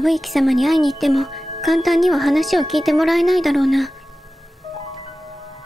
信之様に会いに行っても簡単には話を聞いてもらえないだろうな。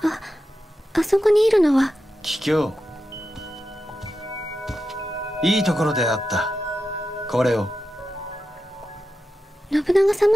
ああそこにいるのは？桔梗。いいところであった。これを。信長様？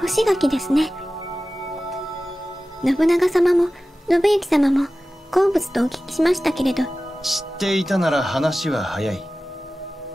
干し柿ですね。信長様も信之様も好物とお聞きしましたけれど。知っていたなら話は早い。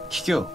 桔梗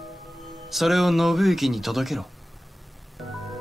それを信行に届けろ。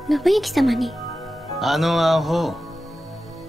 信之様に？あのアホ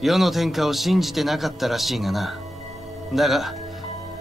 世の天下を信じてなかったらしいがな。だが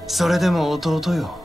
それでも弟よ。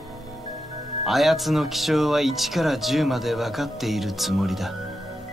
あやつの気性は1から10まで分かっているつもりだ。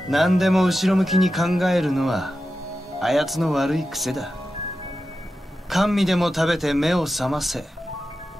何でも後ろ向きに考えるのはあやつの悪い癖だ。甘味でも食べて目を覚ませ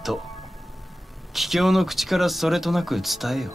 と桔梗の口からそれとなく伝えよ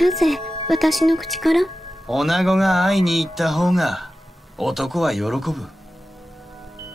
なぜ私の口から？女子が会いに行った方が男は喜ぶ。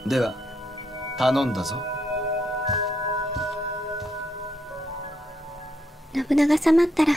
では頼んだぞ。信長様ったら。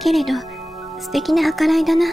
けれど素敵な計らいだな。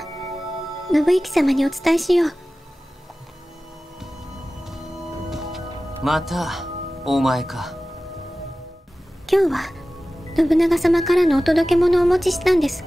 信之様にお伝えしよう。またお前か。今日は信長様からのお届け物をお持ちしたんです。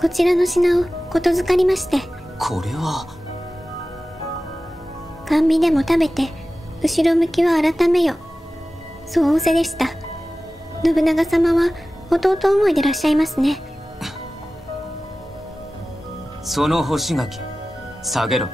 こちらの品をことづかりまして。これは。甘味でも食べて後ろ向きは改めよ。そう仰せでした。信長様は弟思いでいらっしゃいますね。その干し柿下げろ。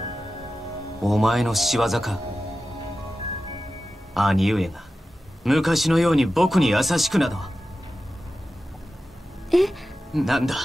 お前の仕業か。兄上が昔のように僕に優しくなど。え？なんだ？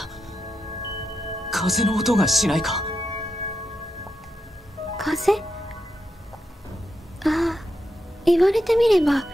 風の音がしないか？風？ああ言われてみれば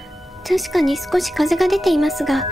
確かに少し風が出ていますが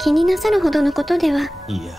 気になさるほどのことでは。いや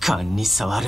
勘に触る。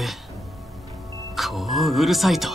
こううるさいと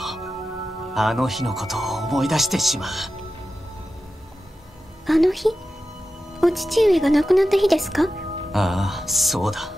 あの日のことを思い出してしまう。あの日？お父上が亡くなった日ですか？ああそうだ。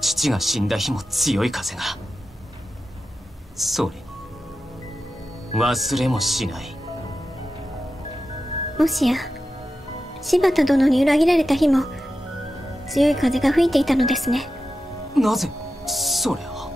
父が死んだ日も強い風が。それに忘れもしない。もしや柴田殿に裏切られた日も強い風が吹いていたのですね。なぜそれを？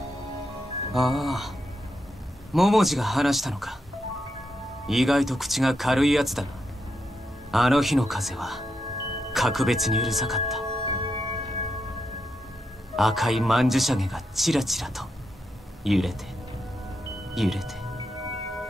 ああ桃地が話したのか。意外と口が軽いやつだな。あの日の風は格別にうるさかった。赤い曼珠沙華がチラチラと揺れて揺れて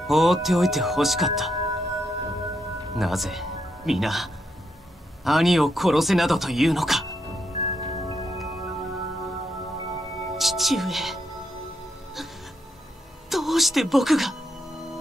放っておいて欲しかった。なぜ皆兄を殺せなどというのか。父上どうして僕が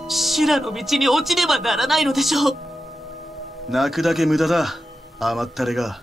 修羅の道に落ちねばならないのでしょう。泣くだけ無駄だ甘ったれが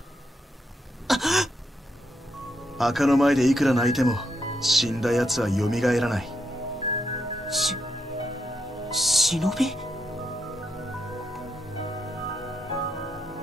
赤の前でいくら泣いても死んだ奴は蘇らない。し忍び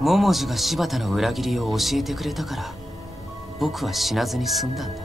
桃地が柴田の裏切りを教えてくれたから僕は死なずに済んだんだ。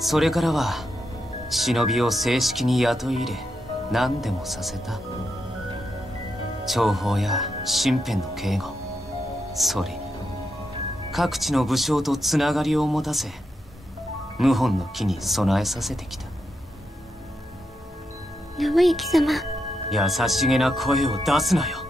それからは忍びを正式に雇い入れ何でもさせた。諜報や身辺の警護。それに各地の武将とつながりを持たせ謀反の木に備えさせてきた。信之様。優しげな声を出すなよ。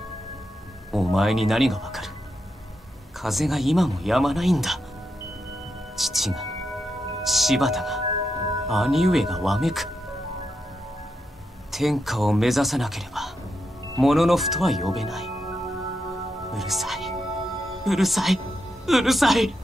お前に何がわかる。風が今も止まないんだ。父が柴田が兄上がわめく。天下を目指さなければ物のふとは呼べない。うるさいうるさい。うるさい。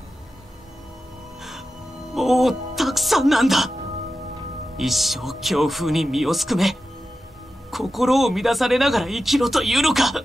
もうたくさんなんだ。一生強風に身をすくめ心を乱されながら生きろというのか。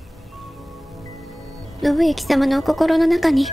信之様のお心の中に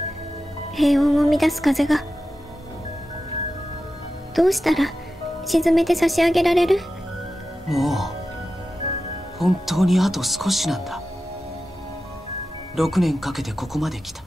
平穏を乱す風が。どうしたら沈めて差し上げられる？もう本当にあと少しなんだ。6年かけてここまで来た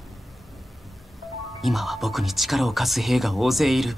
今は僕に力を貸す兵が大勢いる。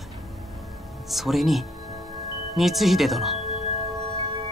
それに光秀殿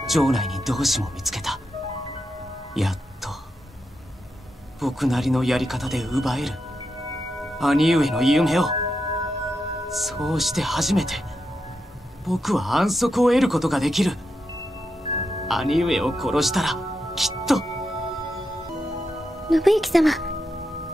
城内に同志も見つけた。やっと僕なりのやり方で奪える。兄上の夢をそうして初めて僕は安息を得ることができる。兄上を殺したらきっと。信行様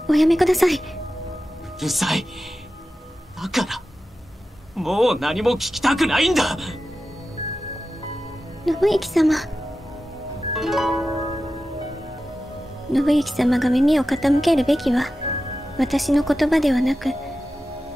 おやめください。うるさい。だからもう何も聞きたくないんだ。信行様。信行様が耳を傾けるべきは私の言葉ではなく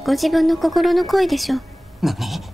ご自分の心の声でしょう。何？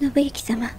信行様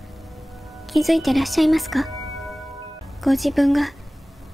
気づいてらっしゃいますか？ご自分が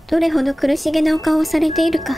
どれほど苦しげなお顔をされているか。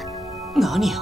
何よ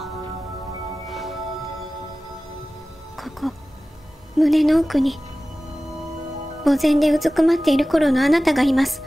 ここ胸の奥に墓前でうずくまっている頃のあなたがいます。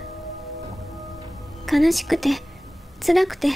悲しくて辛くて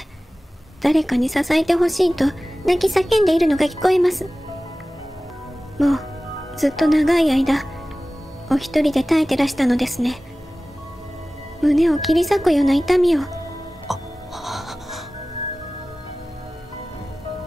誰かに支えてほしいと泣き叫んでいるのが聞こえます。もうずっと長い間お一人で耐えてらしたのですね。胸を切り裂くような痛みを。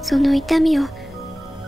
その痛みを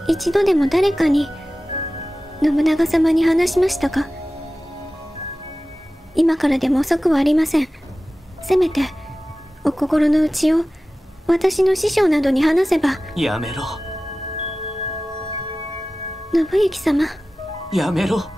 一度でも誰かに信長様に話しましたか？今からでも遅くはありません。せめてお心の内を私の師匠などに話せば。やめろ。信行様。やめろ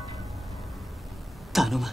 頼む。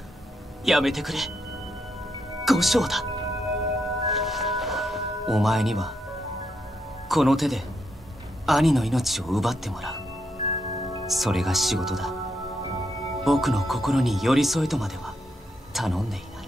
やめてくれ。五章だ。お前にはこの手で兄の命を奪ってもらう。それが仕事だ。僕の心に寄り添えとまでは頼んでいない。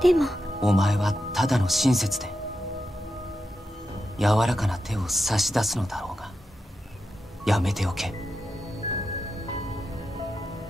でもお前はただの親切で柔らかな手を差し出すのだろうがやめておけ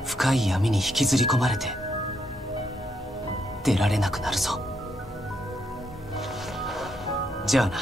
深い闇に引きずり込まれて出られなくなるぞ。じゃあな。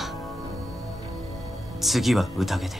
次は宴で。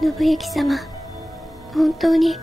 信行様本当に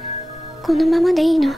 このままでいいの？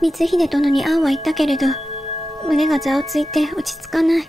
光秀殿に会うは言ったけれど胸がざわついて落ち着かない。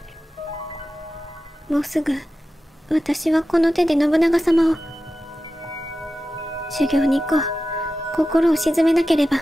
もうすぐ。私はこの手で信長様を。修行に行こう。心を鎮めなければ。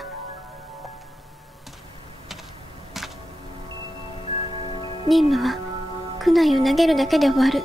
任務は苦内を投げるだけで終わる。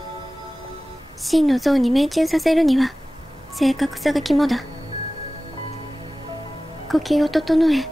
真の像に命中させるには正確さが肝だ。呼吸を整え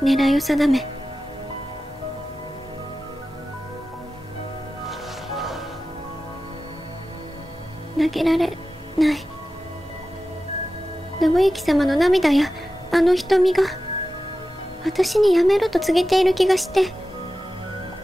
狙いを定め。られない。信行様の涙やあの瞳が私にやめろと告げている気がして。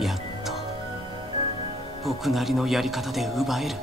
やっと僕なりのやり方で奪える。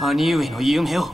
兄上の夢を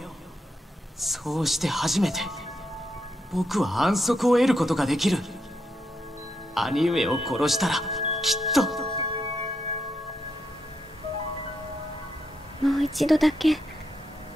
そうして初めて僕は安息を得ることができる。兄上を殺したらきっと。もう一度だけ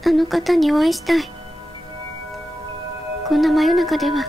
あの方にお会いしたい。こんな真夜中では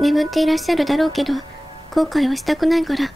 眠っていらっしゃるだろうけど後悔はしたくないから。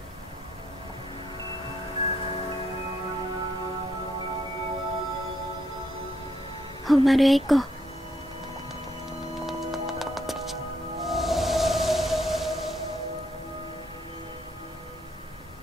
本丸へ行こう。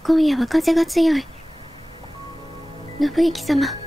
今夜は風が強い。信行様。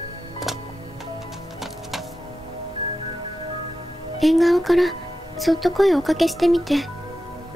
縁側からそっと声をおかけしてみて。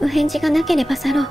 お返事がなければ去ろう。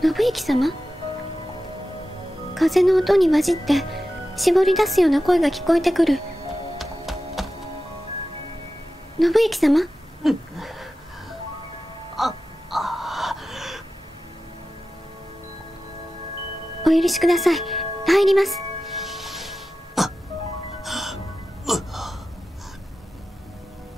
信行様？風の音に混じって絞り出すような声が聞こえてくる。信行様？お許しください。入ります。あ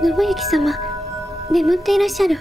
信行様眠っていらっしゃる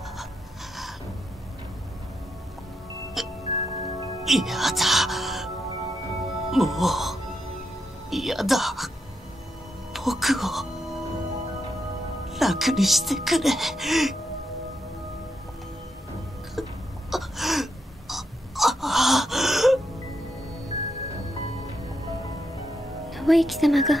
信行様が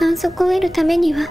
安息を得るためには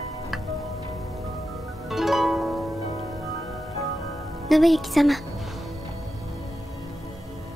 信行様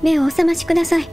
目をお覚ましください。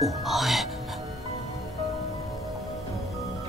お前。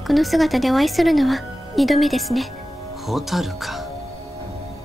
この姿でお会いするのは二度目ですね。蛍か。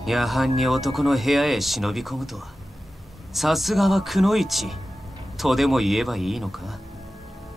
夜半に男の部屋へ忍び込むとは。さすがはくのいちとでも言えばいいのか？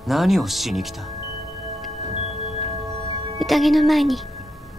何をしに来た？宴の前に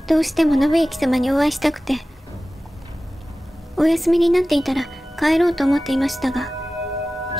どうしても信行様にお会いしたくて。お休みになっていたら帰ろうと思っていましたが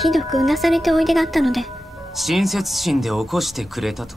ひどくうなされておいでだったので。親切心で起こしてくれたと？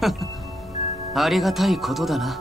ありがたいことだな。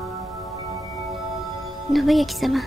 信行様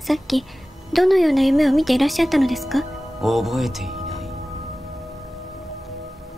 さっきどのような夢を見ていらっしゃったのですか？覚えてい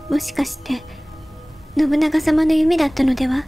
もしかして信長様の夢だったのでは？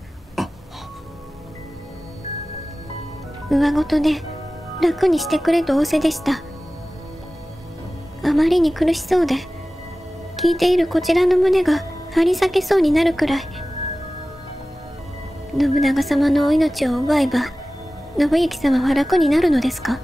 上ごとで楽にしてくれと仰せでした。あまりに苦しそうで聞いているこちらの胸が張り裂けそうになるくらい。信長様のお命を奪えば信行様は楽になるのですか？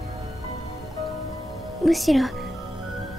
むしろ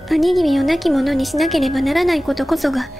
兄君を亡き者にしなければならないことこそが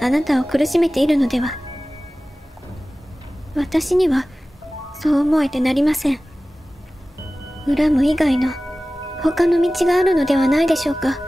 あなたを苦しめているのでは。私にはそう思えてなりません。恨む以外の他の道があるのではないでしょうか。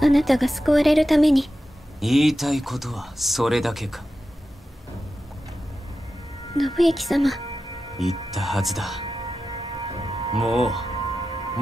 あなたが救われるために。言いたいことはそれだけか。信行様。言ったはずだ。もう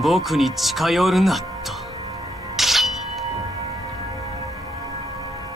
僕に近寄るな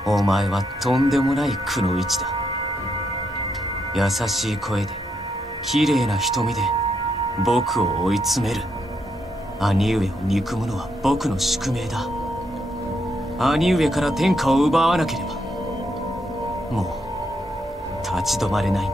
お前はとんでもないくの一だ。優しい声で綺麗な瞳で僕を追い詰める。兄上を憎むのは僕の宿命だ。兄上から天下を奪わなければもう立ち止まれないん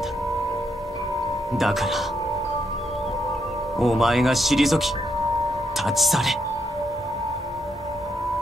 だ。だからお前が退き立ち去れ。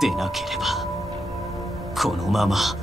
でなければ。このまま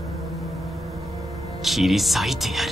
切り裂いてやる。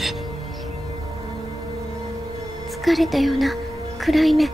疲れたような暗い目。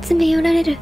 詰め寄られる。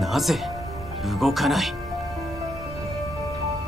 なぜ動かない？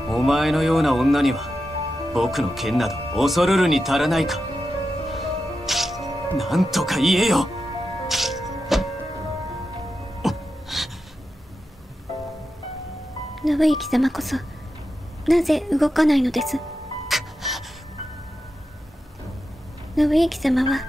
お前のような女には僕の剣など恐るるに足らないか。なんとか言えよ信行様こそなぜ動かないのです？信行様は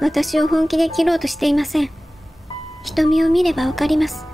私を本気で切ろうとしていません。瞳を見ればわかります。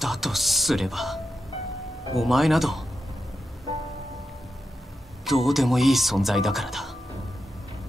だとすればお前などどうでもいい存在だからだ。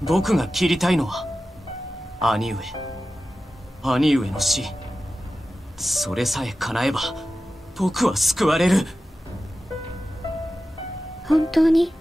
僕が切りたいのは兄上。兄上の死。それさえ叶えば僕は救われる。本当に？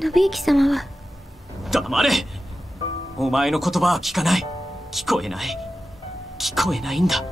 信行様は？黙れ。お前の言葉は聞かない。聞こえない。聞こえないんだ。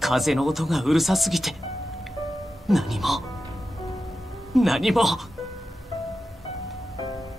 風の音がうるさすぎて。何も。何も。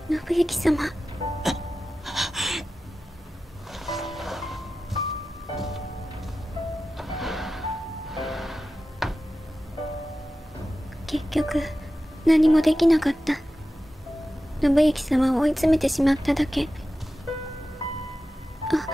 信行様結局何もできなかった。信行様を追い詰めてしまっただけ。あ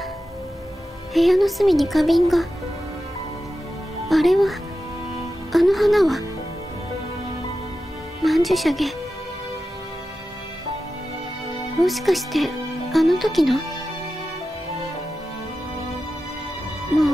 部屋の隅に花瓶が。あれはあの花は。曼珠沙華もしかしてあの時の？も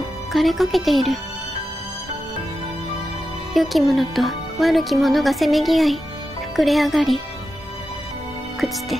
う枯れかけている。良き者と。悪き者がせめぎ合い膨れ上がり朽ちて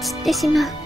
散ってしまう。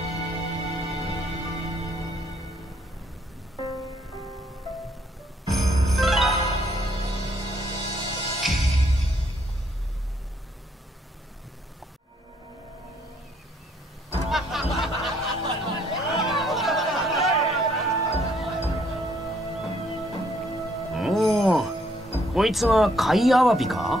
つは貝アワビか？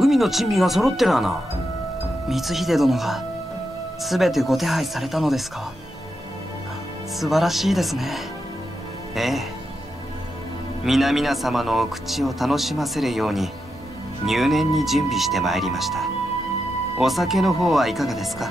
海の珍味が揃ってるわな。光秀殿が全てご手配されたのですか？素晴らしいですね。ええ。皆々様のお口を楽しませるように入念に準備してまいりました。お酒の方はいかがですか？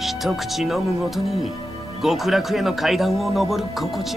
一口飲むごとに極楽への階段を上る心地。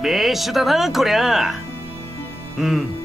名手だなこりゃ。うん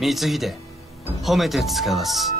光秀褒めて使わす。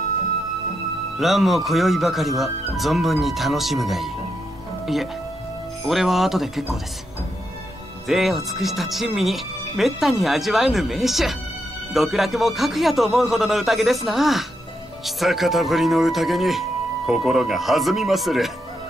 蘭も今宵ばかりは存分に楽しむがいい。いえ俺は後で結構です。贅を尽くした珍味にめったに味わえぬ名手極楽も格やと思うほどの宴ですな。久方ぶりの宴に心が弾みまする。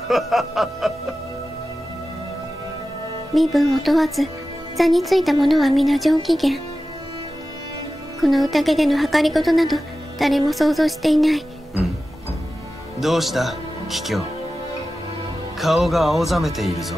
身分を問わず座についた者は皆上機嫌この宴での計りごとなど誰も想像していない。うん。どうした？桔梗。顔が青ざめているぞ。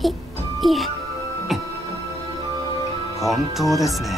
いいえ。本当ですね。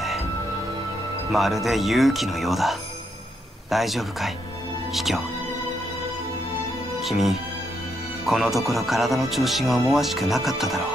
まるで勇気のようだ。大丈夫かい？卑怯君このところ体の調子が思わしくなかっただろう。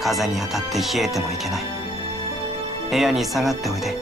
風に当たって冷えてもいけない部屋に下がっておいで。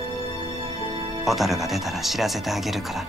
蛍が出たら知らせてあげるから。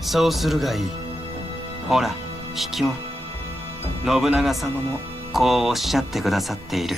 そうするがいい。ほら卑怯信長様もこうおっしゃってくださっている。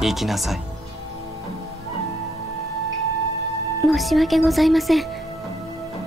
行きなさい。申し訳ございません。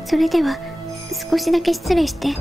それでは少しだけ失礼して。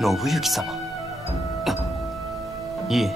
信行様。いえ。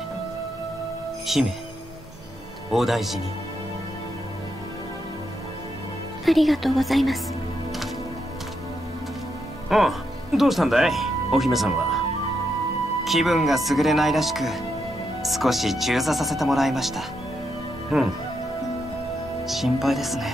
姫お大事に。ありがとうございます。うんどうしたんだい？お姫さんは気分が優れないらしく少し中座させてもらいました。うん。心配ですね。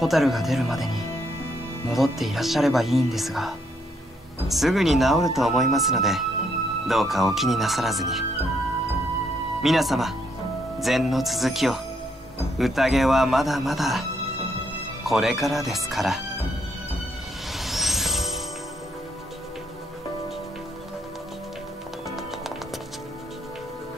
蛍が出るまでに戻っていらっしゃればいいんですが。すぐに治ると思いますのでどうかお気になさらずに。皆様禅の続きを。宴はまだまだ。これからですから。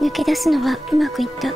抜け出すのはうまくいった。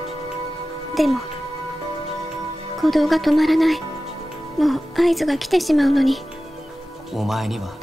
でも鼓動が止まらない。もう合図が来てしまうのに。お前には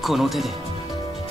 この手で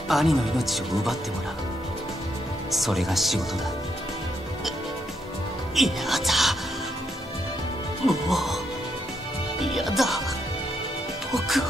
兄の命を奪ってもらう。それが仕事だいやだ。もう嫌だ。僕を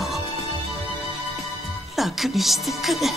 楽にしてくれ。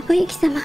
信行様。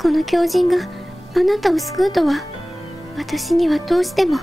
この狂人があなたを救うとは私にはどうしても。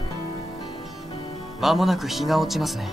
間もなく日が落ちますね。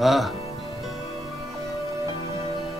あ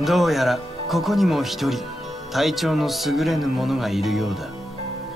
あ。どうやらここにも一人体調の優れぬ者がいるようだ。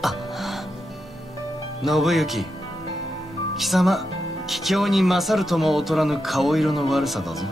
あ信行。貴様桔梗に勝るとも劣らぬ顔色の悪さだぞ。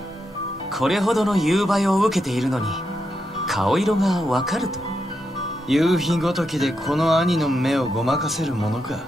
これほどの夕映えを受けているのに顔色がわかると。夕日ごときでこの兄の目をごまかせるものか。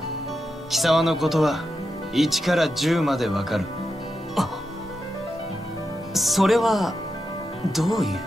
貴様のことは1から10までわかる。それはどういう？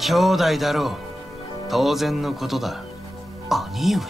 兄弟だろう当然のことだ。兄上。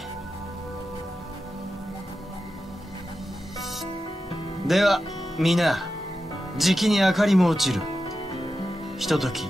では皆じきに明かりも落ちる。ひととき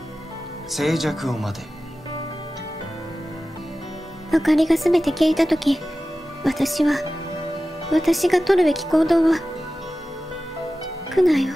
静寂を待て。明かりが全て消えた時私は私が取るべき行動は区内を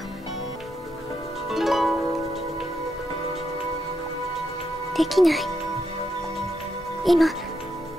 できない今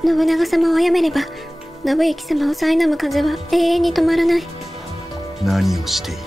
信長様を殺めれば信行様を苛む風は永遠に止まらない。何をしている？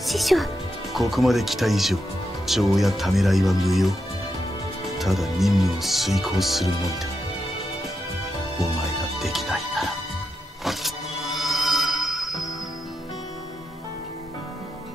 師匠。ここまで来た以上情やためらいは無用。ただ任務を遂行するのみだ。お前ができないなら。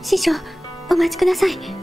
師匠お待ちください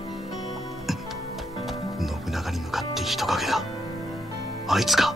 あいつか。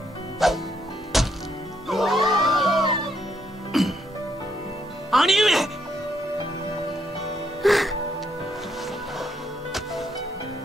兄上！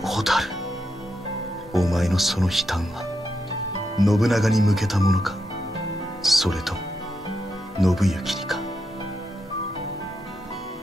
蛍お前のその悲嘆は信長に向けたものかそれと信行にか。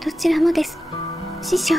どちらもです。師匠。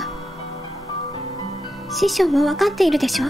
師匠も分かっているでしょ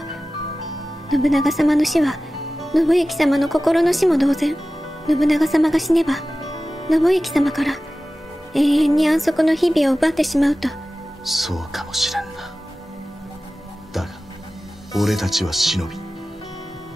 信長様の死は信行様の心の死も同然。信長様が死ねば信行様から永遠に安息の日々を奪ってしまうと。そうかもしれんな。だが俺たちは忍び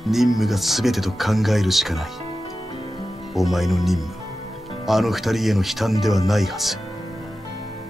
任務が全てと考えるしかない。お前の任務あの二人への悲嘆ではないはず。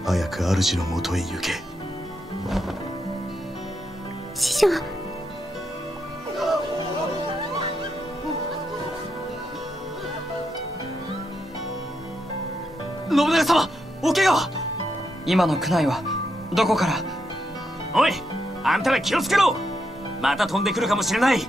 早く主のもとへ行け。師匠信長様お怪我は？今の区内はどこから？おいあんたら気をつけろ。また飛んでくるかもしれない。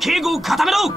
警護を固めろ。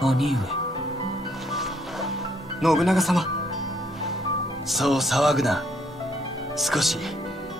兄信長様。そう騒ぐな。少し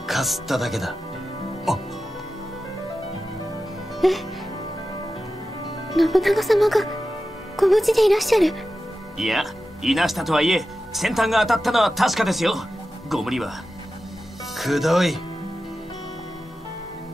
かすっただけだ。信長様がご無事でいらっしゃる？いやいなしたとはいえ先端が当たったのは確かですよ。ご無理は。くどい。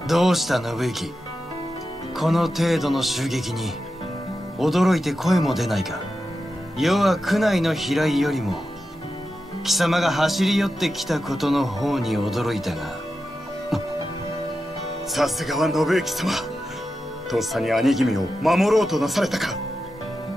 どうした信行この程度の襲撃に驚いて声も出ないか。世は区内の飛来よりも貴様が走り寄ってきたことの方に驚いたが。さすがは信行様。とっさに兄君を守ろうとなされたか。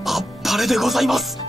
あっぱれでございます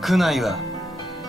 区内は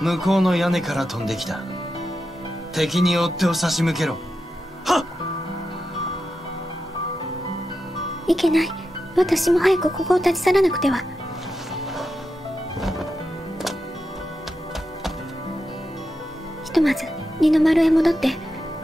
向こうの屋根から飛んできた。敵に追っ手を差し向けろ。いけない。私も早くここを立ち去らなくては。ひとまず二の丸へ戻って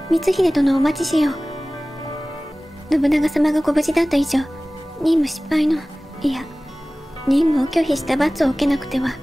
光秀殿をお待ちしよう。信長様がご無事だった以上任務失敗のいや任務を拒否した罰を受けなくては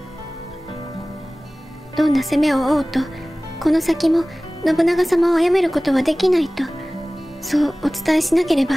どんな攻めを負おうとこの先も信長様を殺めることはできないとそうお伝えしなければ。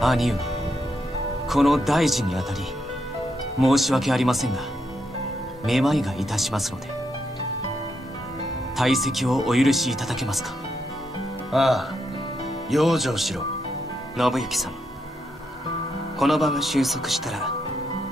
兄上この大事にあたり申し訳ありませんがめまいがいたしますので退席をお許しいただけますか？ああ養生しろ。信行様この場が収束したら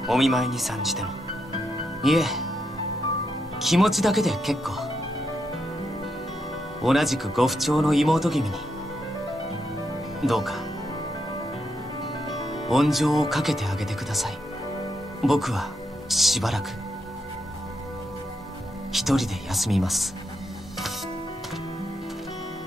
お見舞いに参じても。いえ気持ちだけで結構。同じくご不調の妹君に。どうか。温情をかけてあげてください。僕はしばらく。一人で休みます。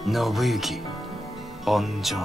信行温情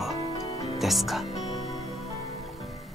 ですか？